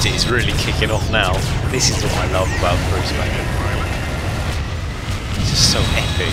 community is really kicking off now. This is what I love about Cruise It's just so epic.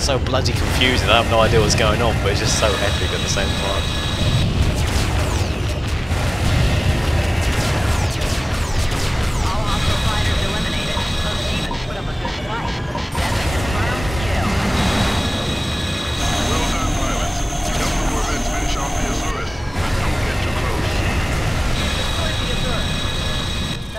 So bloody confusing, I have no idea what's going on, but it's just so epic at the same time.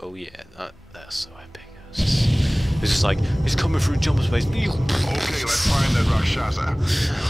Oh yeah, that, that's so epic. It's just, it's just like, it's coming through jumper space. Okay, let's find that Rakshasa.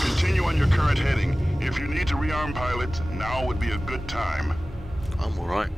Continue on your current heading. If you need to rearm pilot, now would be a good time. I'm alright.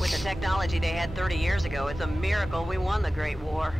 With the technology they had 30 years ago, it's a miracle we won the Great War.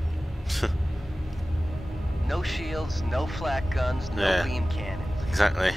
no shields, no flak guns, no yeah. beam cannons. Exactly.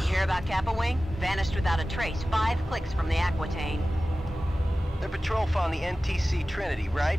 You hear about Kappa Wing? Vanished without a trace, five clicks from the Aquitaine. Their patrol found the NTC Trinity, right?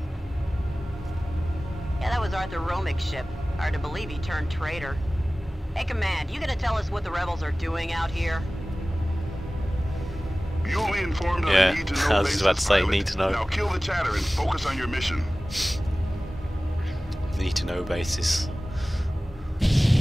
Yeah, that was Arthur Romick's ship. Hard to believe he turned traitor. Hey, Command, you gonna tell us what the rebels are doing out here? You'll be informed on yeah, the need to know I was just about to say pilot. need to know. Now kill the chatter and focus on your mission. Need to know basis.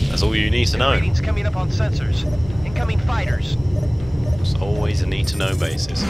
That's all you need to know. Readings coming up on sensors. Incoming fighters. It's always a need to know basis.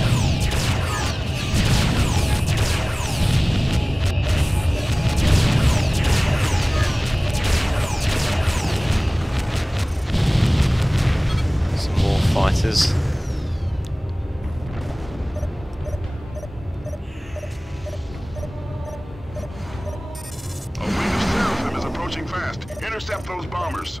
Approaching fast. Intercept those bombers.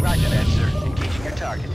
Roger that, sir. Engaging your target.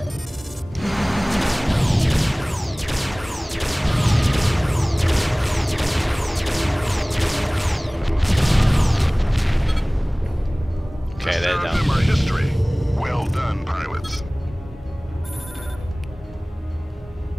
Okay, the they're Seraphim are history. Well done, pilots.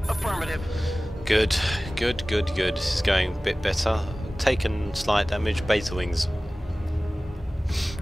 Affirmative. Good, good, good, good. This is going a bit better. Taken slight damage. Beta wings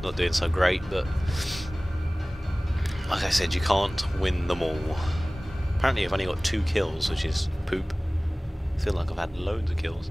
not doing so great, but like I said, you can't win them all. Apparently, I've only got two kills, which is poop. I feel like I've had loads of kills,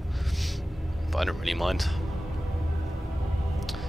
but I don't really mind.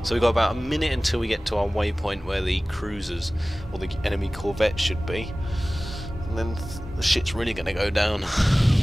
So we've got about a minute until we get to our waypoint where the cruisers or the enemy corvette should be. And then the shit's really going to go down.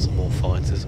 Some more fighters.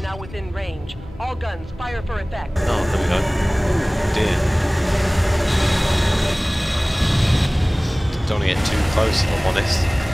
Now within range. All guns fire for effect. Oh, there we go. Oh dear. Don't want to get too close, if I'm honest.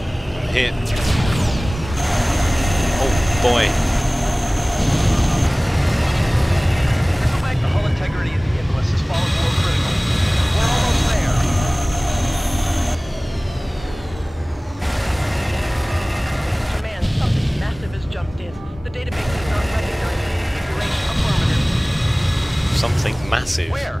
Massive. Where?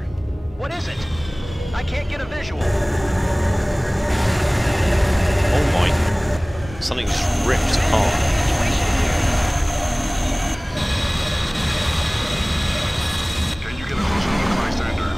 What is it? I can't get a visual. Oh my. Something just ripped apart. Can you get a closer look, Lysander?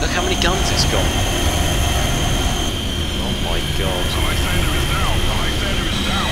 Look how many guns it's got. Oh god. The Lysander is down. The Lysander is down.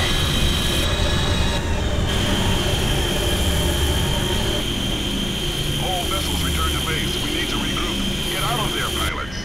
All vessels return to base. We need to regroup. Get out of there, pilots.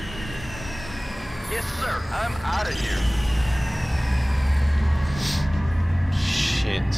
Yes, sir. I'm out of here. Shit.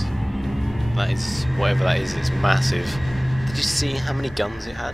That is, whatever that is, it's massive. Did you see how many guns it had?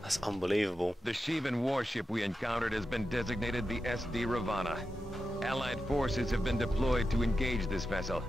That's unbelievable. The Shivan warship we encountered has been designated the SD Ravana. Allied forces have been deployed to engage this vessel.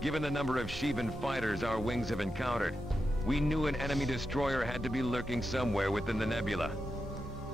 Given the number of Shivan fighters our wings have encountered, we knew an enemy destroyer had to be lurking somewhere within the nebula.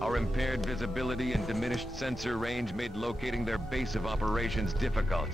Our impaired visibility and diminished sensor range made locating their base of operations difficult.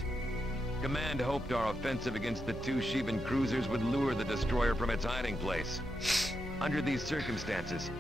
Command hoped our offensive against the two Shivan cruisers would lure the destroyer from its hiding place. Under these circumstances,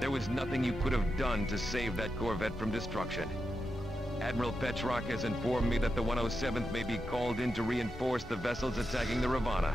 there was nothing you could have done to save that corvette from destruction. Admiral Petrarch has informed me that the 107th may be called in to reinforce the vessels attacking the Ravana.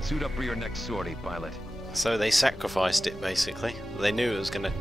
Suit up for your next sortie, pilot. So they sacrificed it, basically. They knew it was gonna...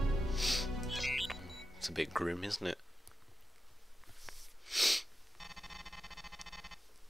It's a bit grim, isn't it?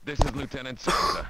This is Lieutenant Sousa.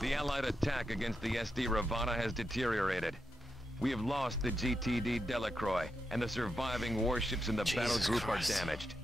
The Allied attack against the SD Ravana has deteriorated. We have lost the GTD Delacroix, and the surviving warships in the battle group Christ. are damaged.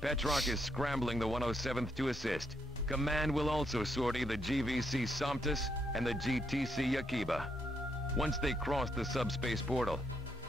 Petrarch is scrambling the 107th to assist. Command will also sortie the GVC Somptus and the GTC Yakiba. Once they cross the subspace portal,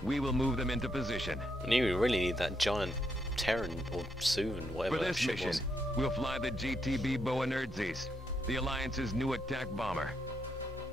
we will move them into position. I knew we really need that giant Terran or Suvan, whatever For this mission, was. We'll fly the GTB Boanerges, the Alliance's new attack bomber.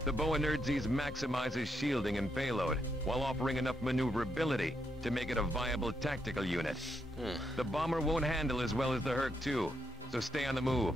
The Boanerges maximizes shielding and payload, while offering enough maneuverability to make it a viable tactical unit. Hmm. The bomber won't handle as well as the Herc-2, so stay on the move.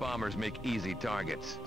Bombers make easy targets.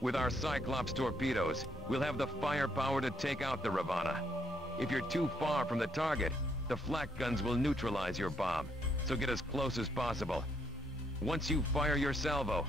With our Cyclops torpedoes, we'll have the firepower to take out the Ravana. If you're too far from the target, the flak guns will neutralize your bomb, so get as close as possible. Once you fire your salvo,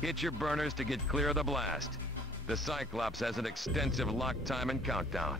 hit your burners to get clear of the blast. The Cyclops has an extensive lock time and countdown.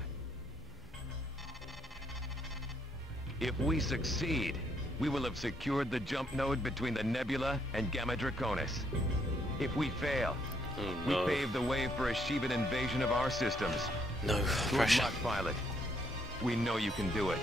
If we succeed, we will have secured the jump node between the Nebula and Gamma Draconis. If we fail, Oh, we pave the way for a Shivan invasion of our systems. No, pressure. pilot. We know you can do it.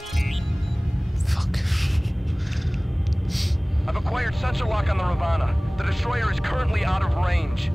I've acquired sensor lock on the Ravana. The destroyer is currently out of range.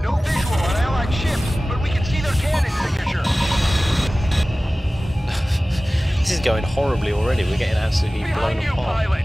No visual on Allied ships, but we can see their cannon signature. This is going horribly already. We're getting absolutely blown Behind you, apart. pilot!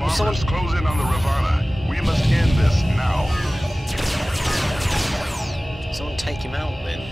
Bombers close in on the Ravana. We must end this now. Someone take him out then.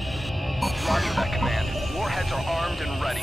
Roger that command. Warheads are armed and ready.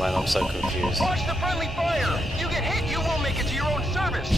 Man, I'm so confused. Watch the friendly fire! You get hit, you won't make it to your own service!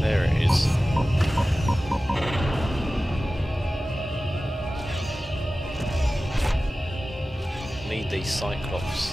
There it is. Need these Cyclops.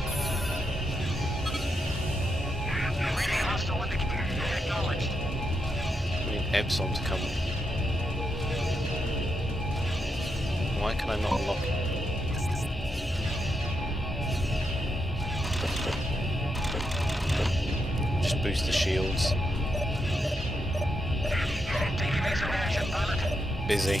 Busy.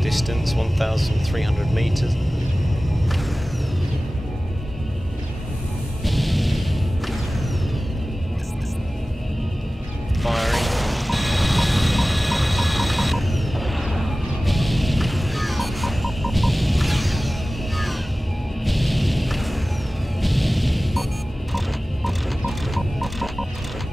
Distance 1,300 meters.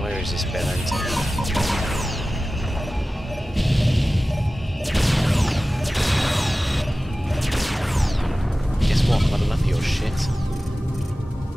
Where is this bed antenna? Guess what? I've your shit.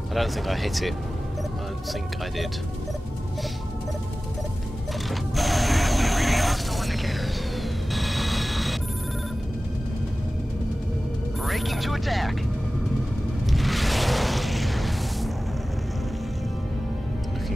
I don't think I hit it. I don't think I did.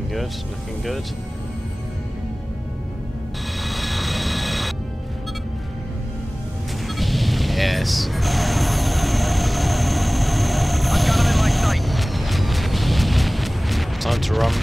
Looking good, looking good. Yes. I've got him in my sight. Time to run.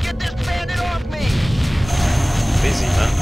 Get this bandit off me! Busy, man.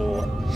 Or whatever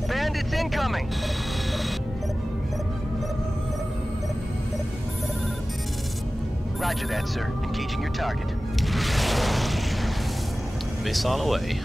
4. Bandits incoming. Roger that, sir. Engaging your target. Missile away.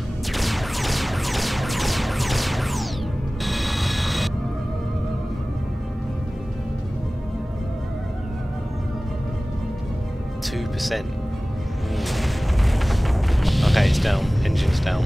Two percent. Okay, it's down. Engine's down.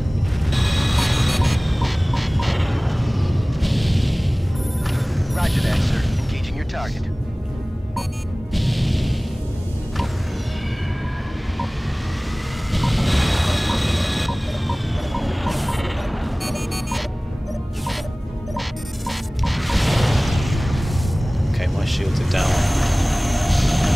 Roger that, sir. Engaging your target.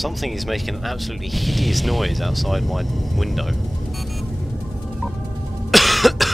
Something is making an absolutely hideous noise outside my window.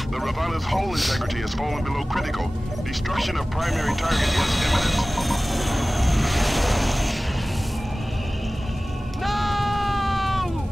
The Ravana's hull integrity has fallen below critical. Destruction of primary target is imminent. No!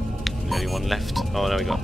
The only one left. Oh, there we go.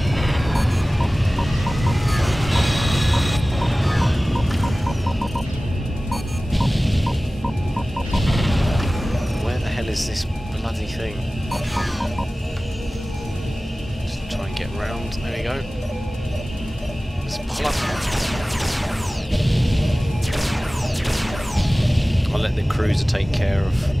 I'll let the cruiser take care of.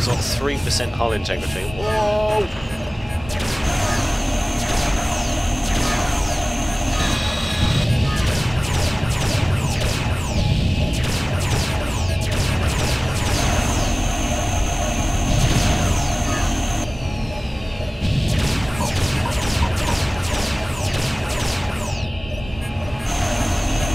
It's got 3% hull integrity. Whoa!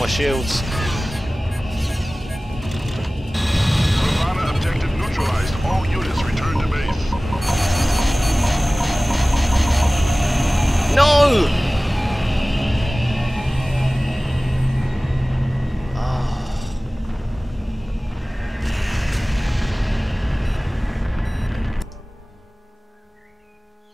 Oh, my shields.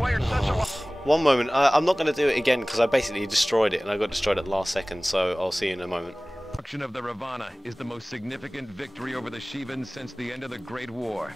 one. Moment, uh, I'm not going to do it again because I basically destroyed it and I got destroyed at the last second, so I'll see you in a moment. Destruction of the Ravana is the most significant victory over the Shivans since the end of the Great War.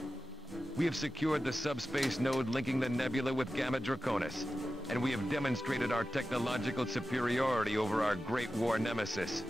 We have secured the subspace node linking the nebula with Gamma Draconis, and we have demonstrated our technological superiority over our Great War nemesis.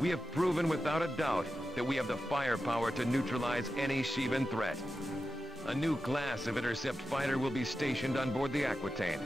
We have proven without a doubt that we have the firepower to neutralize any Shivan threat. A new class of intercept fighter will be stationed on board the Aquitaine.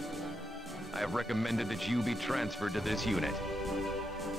I have recommended that you be transferred to this unit.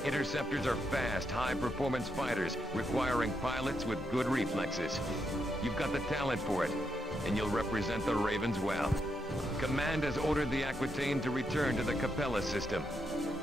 Interceptors are fast, high-performance fighters requiring pilots with good reflexes. You've got the talent for it, and you'll represent the Ravens well. Command has ordered the Aquitaine to return to the Capella system.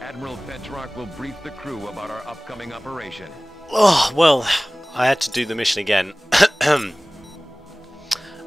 Admiral Petrarch will brief the crew about our upcoming operation. Oh, well, I had to do the mission again.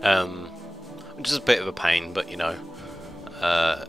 um, which is a bit of a pain, but you know, uh,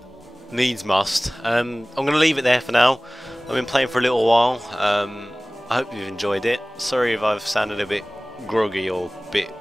needs must. Um, I'm going to leave it there for now. I've been playing for a little while. Um, I hope you've enjoyed it. Sorry if I've sounded a bit groggy or a bit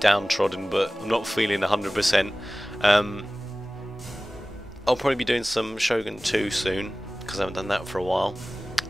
downtrodden, but I'm not feeling 100%. Um, I'll probably be doing some Shogun 2 soon, because I haven't done that for a while.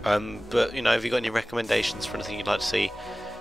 Um, but you know, if you've got any recommendations for anything you'd like to see,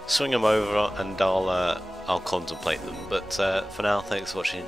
swing them over and I'll uh, I'll contemplate them. But uh, for now, thanks for watching.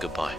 Goodbye.